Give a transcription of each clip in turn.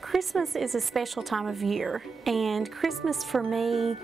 Christmas is a special time of year, and Christmas for me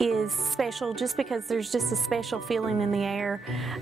is special just because there's just a special feeling in the air.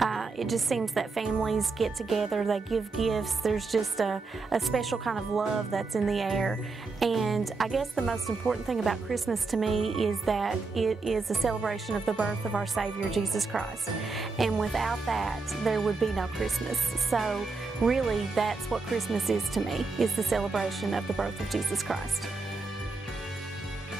Uh, it just seems that families get together, they give gifts, there's just a, a special kind of love that's in the air. And I guess the most important thing about Christmas to me is that it is a celebration of the birth of our Savior Jesus Christ. And without that, there would be no Christmas. So really that's what Christmas is to me, is the celebration of the birth of Jesus Christ.